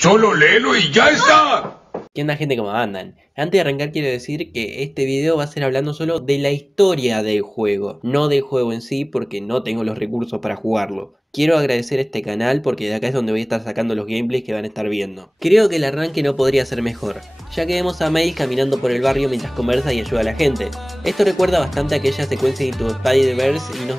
Solo léelo y ya está. ¿Qué onda gente? ¿Cómo andan? Antes de arrancar quiero decir que este video va a ser hablando solo de la historia del juego, no del juego en sí porque no tengo los recursos para jugarlo. Quiero agradecer este canal porque de acá es donde voy a estar sacando los gameplays que van a estar viendo. Creo que el arranque no podría ser mejor, ya que vemos a May caminando por el barrio mientras conversa y ayuda a la gente. Esto recuerda bastante a aquella secuencia de Into Spider-Verse y nos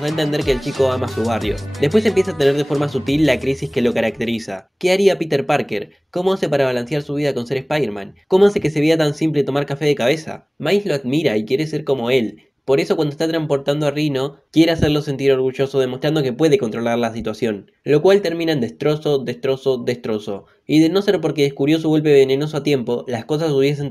da a entender que el chico ama su barrio. Después empieza a tener de forma sutil la crisis que lo caracteriza. ¿Qué haría Peter Parker? ¿Cómo hace para balancear su vida con ser Spider-Man? ¿Cómo hace que se vea tan simple tomar café de cabeza? Miles lo admira y quiere ser como él, por eso cuando está transportando a Rino, quiere hacerlo sentir orgulloso demostrando que puede controlar la situación, lo cual termina en destrozo, destrozo, destrozo. Y de no ser porque descubrió su golpe venenoso a tiempo, las cosas hubiesen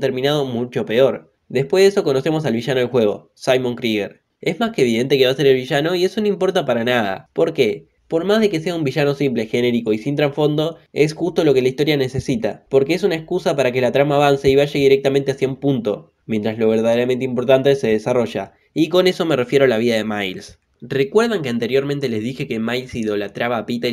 terminado mucho peor. Después de eso conocemos al villano del juego, Simon Krieger. Es más que evidente que va a ser el villano y eso no importa para nada. ¿Por qué? Por más de que sea un villano simple, genérico y sin trasfondo, es justo lo que la historia necesita, porque es una excusa para que la trama avance y vaya directamente hacia un punto, mientras lo verdaderamente importante se desarrolla, y con eso me refiero a la vida de Miles. ¿Recuerdan que anteriormente les dije que Miles idolatraba a Peter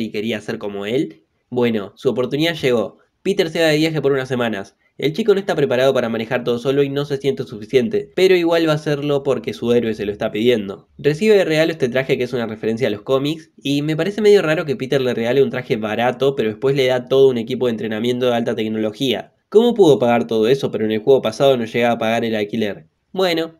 y quería ser como él? Bueno, su oportunidad llegó. Peter se va de viaje por unas semanas, el chico no está preparado para manejar todo solo y no se siente suficiente, pero igual va a hacerlo porque su héroe se lo está pidiendo. Recibe de regalo este traje que es una referencia a los cómics, y me parece medio raro que Peter le regale un traje barato, pero después le da todo un equipo de entrenamiento de alta tecnología. ¿Cómo pudo pagar todo eso, pero en el juego pasado no llegaba a pagar el alquiler? Bueno,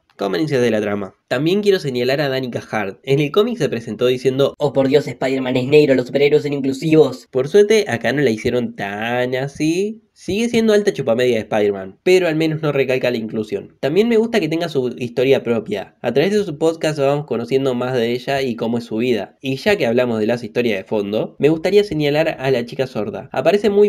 Conveniencias de la trama. También quiero señalar a Danica Hart. En el cómic se presentó diciendo Oh por Dios, Spider-Man es negro, los superhéroes son inclusivos. Por suerte, acá no la hicieron tan así. Sigue siendo alta chupamedia de Spider-Man, pero al menos no recalca la inclusión. También me gusta que tenga su historia propia. A través de su podcast vamos conociendo más de ella y cómo es su vida. Y ya que hablamos de las historias de fondo, me gustaría señalar a la chica sorda. Aparece muy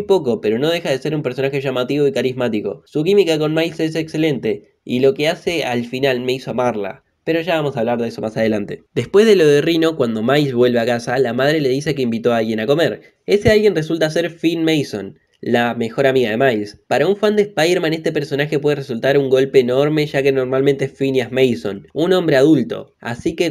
poco, pero no deja de ser un personaje llamativo y carismático. Su química con Miles es excelente, y lo que hace al final me hizo amarla. Pero ya vamos a hablar de eso más adelante. Después de lo de Rino, cuando Miles vuelve a casa, la madre le dice que invitó a alguien a comer. Ese alguien resulta ser Finn Mason, la mejor amiga de Miles. Para un fan de Spider-Man este personaje puede resultar un golpe enorme ya que normalmente es Phineas Mason, un hombre adulto. Así que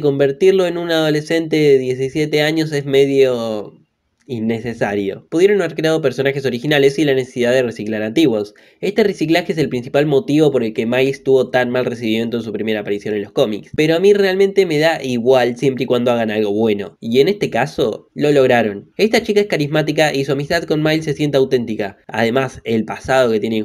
convertirlo en un adolescente de 17 años es medio innecesario. Pudieron haber creado personajes originales sin la necesidad de reciclar antiguos. Este reciclaje es el principal motivo por el que Miles tuvo tan mal recibimiento en su primera aparición en los cómics, pero a mí realmente me da igual siempre y cuando hagan algo bueno, y en este caso lo lograron. Esta chica es carismática y su amistad con Miles se siente auténtica. Además, el pasado que tienen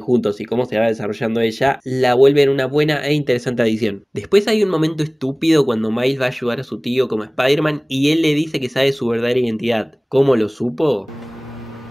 juntos y cómo se va desarrollando ella la vuelven una buena e interesante adición. Después hay un momento estúpido cuando Miles va a ayudar a su tío como Spider-Man y él le dice que sabe su verdadera identidad. ¿Cómo lo supo?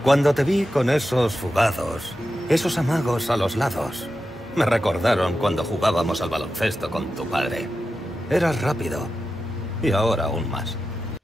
Cuando te vi con esos fugados, esos amagos a los lados, me recordaron cuando jugábamos al baloncesto con tu padre. Eras rápido. Y ahora aún más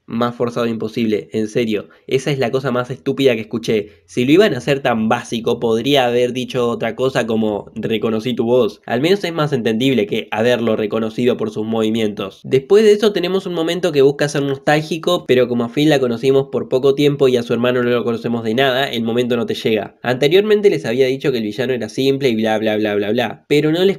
más forzado imposible, en serio, esa es la cosa más estúpida que escuché. Si lo iban a hacer tan básico, podría haber dicho otra cosa como reconocí tu voz. Al menos es más entendible que haberlo reconocido por sus movimientos. Después de eso tenemos un momento que busca ser nostálgico, pero como a Finn la conocimos por poco tiempo y a su hermano no lo conocemos de nada, el momento no te llega. Anteriormente les había dicho que el villano era simple y bla bla bla bla bla, pero no les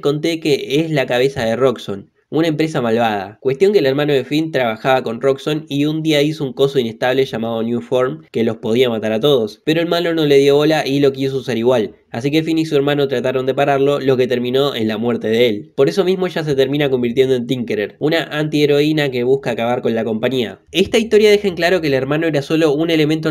conté que es la cabeza de Roxxon una empresa malvada. Cuestión que el hermano de Finn trabajaba con Roxxon y un día hizo un coso inestable llamado New Form que los podía matar a todos. Pero el malo no le dio bola y lo quiso usar igual. Así que Finn y su hermano trataron de pararlo, lo que terminó en la muerte de él. Por eso mismo ella se termina convirtiendo en Tinkerer, una antiheroína que busca acabar con la compañía. Esta historia deja en claro que el hermano era solo un elemento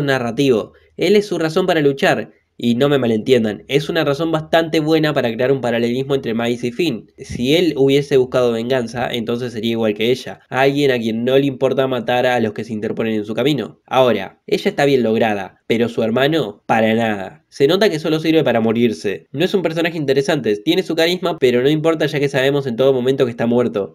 narrativo. Él es su razón para luchar y no me malentiendan, es una razón bastante buena para crear un paralelismo entre Miles y Finn. Si él hubiese buscado venganza, entonces sería igual que ella, alguien a quien no le importa matar a los que se interponen en su camino. Ahora, ella está bien lograda, pero su hermano, para nada. Se nota que solo sirve para morirse. No es un personaje interesante, tiene su carisma, pero no importa ya que sabemos en todo momento que está muerto.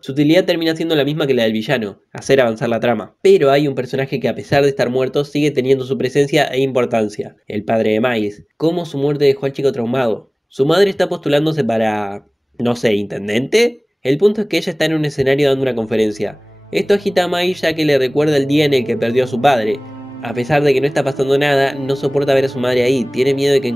Su utilidad termina siendo la misma que la del villano, hacer avanzar la trama. Pero hay un personaje que a pesar de estar muerto sigue teniendo su presencia e importancia, el padre de Miles. Cómo su muerte dejó al chico traumado. Su madre está postulándose para... no sé, intendente. El punto es que ella está en un escenario dando una conferencia. Esto agita a Miles ya que le recuerda el día en el que perdió a su padre, a pesar de que no está pasando nada, no soporta ver a su madre ahí, tiene miedo de que en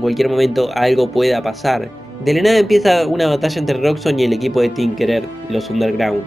cualquier momento algo pueda pasar. De la nada empieza una batalla entre Roxxon y el equipo de Tinkerer, los Underground.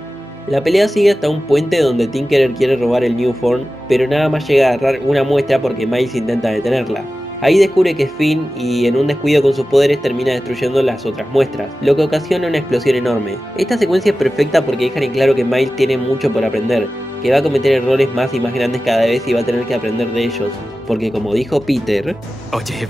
La pelea sigue hasta un puente donde Tinkerer quiere robar el New Form, pero nada más llega a agarrar una muestra porque Miles intenta detenerla. Ahí descubre que es Finn y en un descuido con sus poderes termina destruyendo las otras muestras, lo que ocasiona una explosión enorme. Esta secuencia es perfecta porque dejan en claro que Miles tiene mucho por aprender, que va a cometer errores más y más grandes cada vez y va a tener que aprender de ellos, porque como dijo Peter... Oye,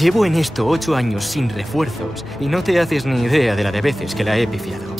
llevo en esto ocho años sin refuerzos y no te haces ni idea de la de veces que la he pifiado.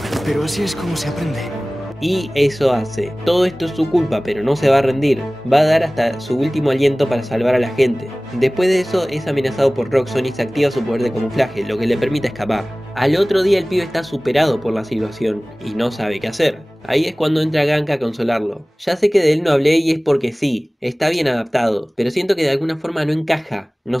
Pero así es como se aprende. Y eso hace. Todo esto es su culpa, pero no se va a rendir. Va a dar hasta su último aliento para salvar a la gente. Después de eso es amenazado por Roxxon y se activa su poder de camuflaje, lo que le permite escapar. Al otro día el pibe está superado por la situación y no sabe qué hacer. Ahí es cuando entra Gank a consolarlo. Ya sé que de él no hablé y es porque sí, está bien adaptado, pero siento que de alguna forma no encaja. No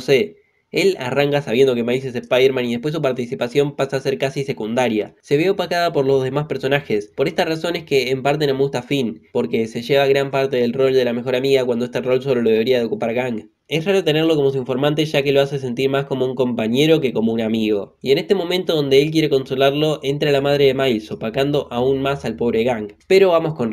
sé, él arranca sabiendo que Miles es Spider-Man y después su participación pasa a ser casi secundaria. Se ve opacada por los demás personajes. Por esta razón es que en parte no me gusta Finn, porque se lleva gran parte del rol de la mejor amiga cuando este rol solo lo debería de ocupar Gang. Es raro tenerlo como su informante ya que lo hace sentir más como un compañero que como un amigo. Y en este momento donde él quiere consolarlo, entra la madre de Miles, opacando aún más al pobre Gang. Pero vamos con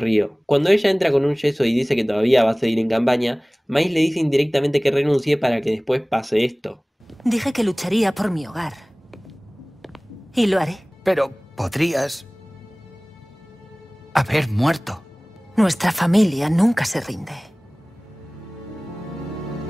Río. Cuando ella entra con un yeso y dice que todavía va a seguir en campaña, Miles le dice indirectamente que renuncie para que después pase esto. Dije que lucharía por mi hogar. Y lo haré. Pero podrías... haber muerto. Nuestra familia nunca se rinde.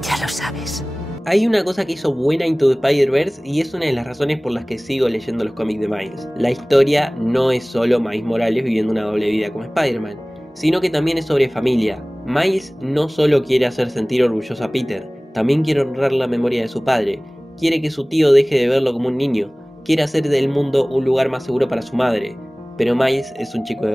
Ya lo sabes. Hay una cosa que hizo buena Into the Spider-Verse y es una de las razones por las que sigo leyendo los cómics de Miles. La historia no es solo Miles Morales viviendo una doble vida como Spider-Man, sino que también es sobre familia. Miles no solo quiere hacer sentir orgulloso a Peter, también quiere honrar la memoria de su padre, quiere que su tío deje de verlo como un niño, quiere hacer del mundo un lugar más seguro para su madre. Pero Miles es un chico de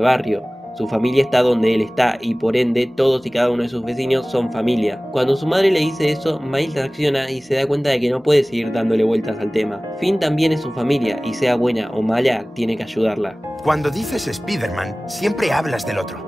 barrio, su familia está donde él está y por ende todos y cada uno de sus vecinos son familia. Cuando su madre le dice eso, Miles reacciona y se da cuenta de que no puede seguir dándole vueltas al tema. Finn también es su familia y sea buena o mala, tiene que ayudarla. Cuando dices Spider-Man, siempre hablas del otro.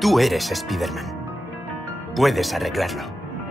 Tú eres Spider-Man. Puedes arreglarlo.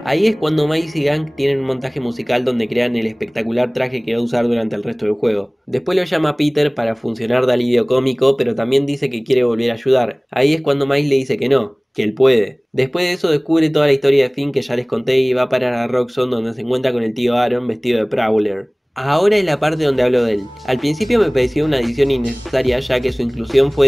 Ahí es cuando Miles y Gang tienen un montaje musical donde crean el espectacular traje que va a usar durante el resto del juego. Después lo llama Peter para funcionar de alivio cómico, pero también dice que quiere volver a ayudar. Ahí es cuando Miles le dice que no, que él puede. Después de eso descubre toda la historia de Finn que ya les conté y va a parar a Roxxon donde se encuentra con el tío Aaron vestido de Prowler. Ahora es la parte donde hablo de él. Al principio me pareció una edición innecesaria ya que su inclusión fue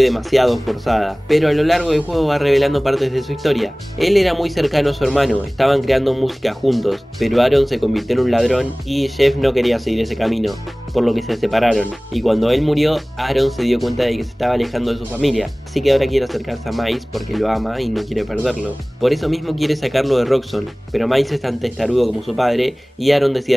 demasiado forzada, pero a lo largo del juego va revelando partes de su historia. Él era muy cercano a su hermano, estaban creando música juntos, pero Aaron se convirtió en un ladrón y Jeff no quería seguir ese camino, por lo que se separaron. Y cuando él murió, Aaron se dio cuenta de que se estaba alejando de su familia, así que ahora quiere acercarse a Miles porque lo ama y no quiere perderlo. Por eso mismo quiere sacarlo de Roxxon, pero Miles es tan testarudo como su padre y Aaron decide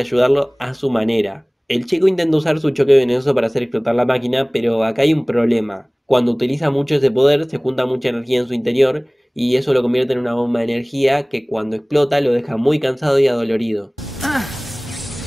ayudarlo a su manera. El chico intenta usar su choque venenoso para hacer explotar la máquina, pero acá hay un problema. Cuando utiliza mucho ese poder, se junta mucha energía en su interior y eso lo convierte en una bomba de energía que cuando explota lo deja muy cansado y adolorido. Ah,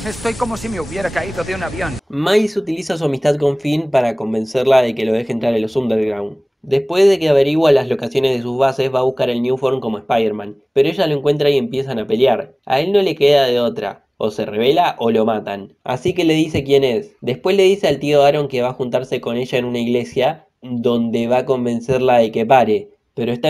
estoy como si me hubiera caído de un avión. Miles utiliza su amistad con Finn para convencerla de que lo deje entrar en los Underground. Después de que averigua las locaciones de sus bases, va a buscar el New Form como Spider-Man, pero ella lo encuentra y empiezan a pelear. A él no le queda de otra o se revela o lo matan. Así que le dice quién es. Después le dice al tío Aaron que va a juntarse con ella en una iglesia donde va a convencerla de que pare, pero está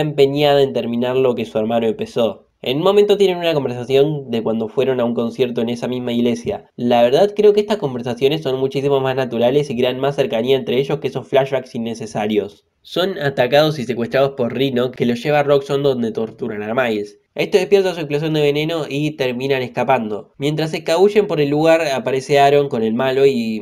empeñada en terminar lo que su hermano empezó. En un momento tienen una conversación de cuando fueron a un concierto en esa misma iglesia. La verdad creo que estas conversaciones son muchísimo más naturales y crean más cercanía entre ellos que esos flashbacks innecesarios. Son atacados y secuestrados por Rino que los lleva a Roxxon donde torturan a Miles. Esto despierta su explosión de veneno y terminan escapando. Mientras se escabullen por el lugar aparece Aaron con el malo y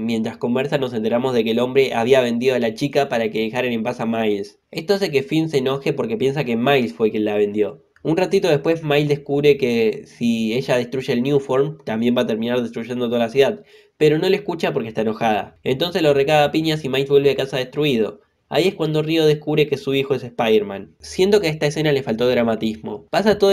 mientras conversan nos enteramos de que el hombre había vendido a la chica para que dejaran en paz a Miles. Esto hace que Finn se enoje porque piensa que Miles fue quien la vendió. Un ratito después Miles descubre que si ella destruye el New Form también va a terminar destruyendo toda la ciudad, pero no le escucha porque está enojada. Entonces lo recaga a piñas y Miles vuelve a casa destruido. Ahí es cuando Río descubre que su hijo es Spider-Man. Siento que a esta escena le faltó dramatismo. Pasa todo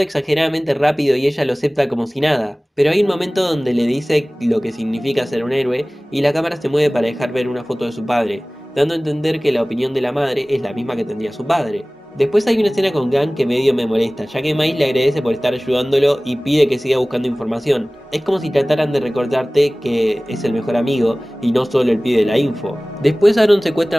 exageradamente rápido y ella lo acepta como si nada. Pero hay un momento donde le dice lo que significa ser un héroe y la cámara se mueve para dejar ver una foto de su padre, dando a entender que la opinión de la madre es la misma que tendría su padre. Después hay una escena con Gang que medio me molesta, ya que Miles le agradece por estar ayudándolo y pide que siga buscando información. Es como si trataran de recordarte que es el mejor amigo y no solo el pide la info. Después Aaron secuestra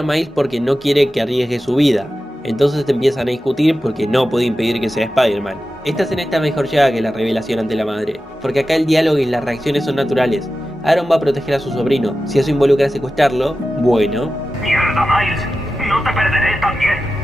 a Miles porque no quiere que arriesgue su vida. Entonces empiezan a discutir porque no puede impedir que sea Spider-Man. Esta escena está mejor llevada que la revelación ante la madre, porque acá el diálogo y las reacciones son naturales. Aaron va a proteger a su sobrino, si eso involucra secuestrarlo, bueno. ¡Mierda, Miles! ¡No te perderé también!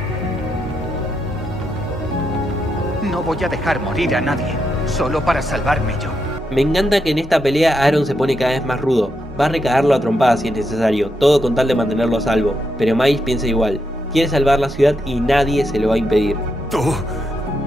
No voy a dejar morir a nadie, solo para salvarme yo. Me encanta que en esta pelea Aaron se pone cada vez más rudo, va a recagarlo a trompadas si es necesario, todo con tal de mantenerlo a salvo, pero Miles piensa igual, quiere salvar la ciudad y nadie se lo va a impedir. Tú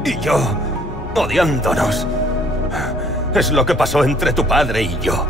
y yo, odiándonos. Es lo que pasó entre tu padre y yo.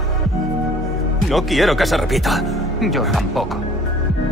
No quiero que se repita. Yo tampoco.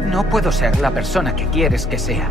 No puedo ser la persona que quieres que sea.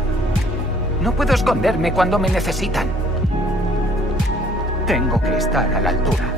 No puedo esconderme cuando me necesitan. Tengo que estar a la altura.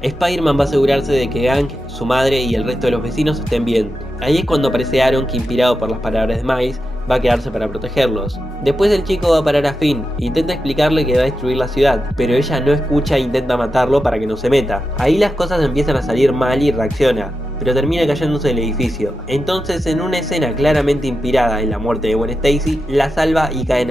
Spider-Man va a asegurarse de que Hank, su madre y el resto de los vecinos estén bien. Ahí es cuando aparece que inspirado por las palabras de Miles, va a quedarse para protegerlos. Después el chico va a parar a Finn, intenta explicarle que va a destruir la ciudad, pero ella no escucha e intenta matarlo para que no se meta. Ahí las cosas empiezan a salir mal y reacciona pero termina cayéndose del edificio. Entonces, en una escena claramente inspirada en la muerte de Gwen Stacy, la salva y caen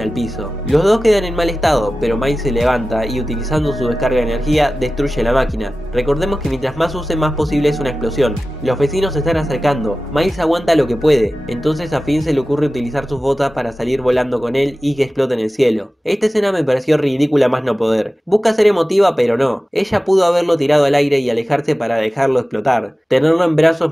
al piso. Los dos quedan en mal estado, pero Miles se levanta y utilizando su descarga de energía destruye la máquina. Recordemos que mientras más use, más posible es una explosión. Los vecinos se están acercando, Miles aguanta lo que puede, entonces a Finn se le ocurre utilizar sus botas para salir volando con él y que explote en el cielo. Esta escena me pareció ridícula más no poder. Busca ser emotiva, pero no. Ella pudo haberlo tirado al aire y alejarse para dejarlo explotar. Tenerlo en brazos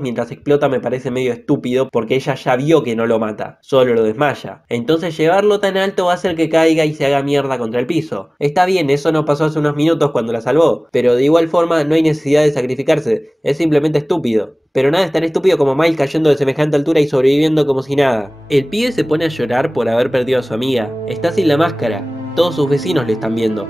mientras explota me parece medio estúpido porque ella ya vio que no lo mata, solo lo desmaya. Entonces llevarlo tan alto va a hacer que caiga y se haga mierda contra el piso. Está bien, eso no pasó hace unos minutos cuando la salvó, pero de igual forma no hay necesidad de sacrificarse, es simplemente estúpido. Pero nada es tan estúpido como Miles cayendo de semejante altura y sobreviviendo como si nada. El pibe se pone a llorar por haber perdido a su amiga, está sin la máscara, todos sus vecinos le están viendo,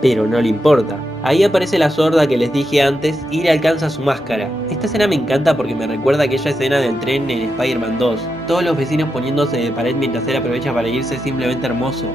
pero no le importa. Ahí aparece la sorda que les dije antes y le alcanza su máscara. Esta escena me encanta porque me recuerda aquella escena del tren en Spider-Man 2. Todos los vecinos poniéndose de pared mientras él aprovecha para irse es simplemente hermoso.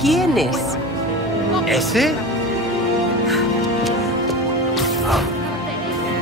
¿Quién es? ¿Ese?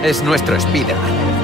Es nuestro Spider-Man.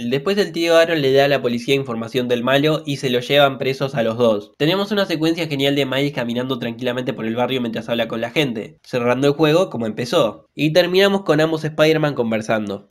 Después el tío Aaron le da a la policía información del malo y se lo llevan presos a los dos. Tenemos una secuencia genial de Miles caminando tranquilamente por el barrio mientras habla con la gente, cerrando el juego como empezó. Y terminamos con ambos Spider-Man conversando.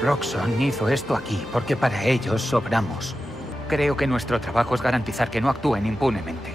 Roxxon hizo esto aquí porque para ellos sobramos. Creo que nuestro trabajo es garantizar que no actúen impunemente.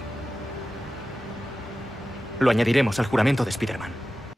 Lo añadiremos al juramento de Spider-Man.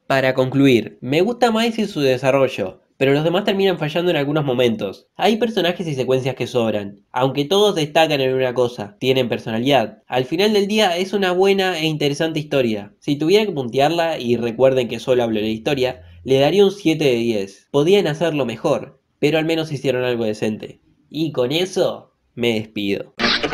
Para concluir, me gusta Miles y su desarrollo, pero los demás terminan fallando en algunos momentos. Hay personajes y secuencias que sobran, aunque todos destacan en una cosa, tienen personalidad. Al final del día es una buena e interesante historia. Si tuviera que puntearla, y recuerden que solo hablo de la historia, le daría un 7 de 10. Podían hacerlo mejor, pero al menos hicieron algo decente. Y con eso, me despido. Es,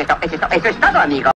es.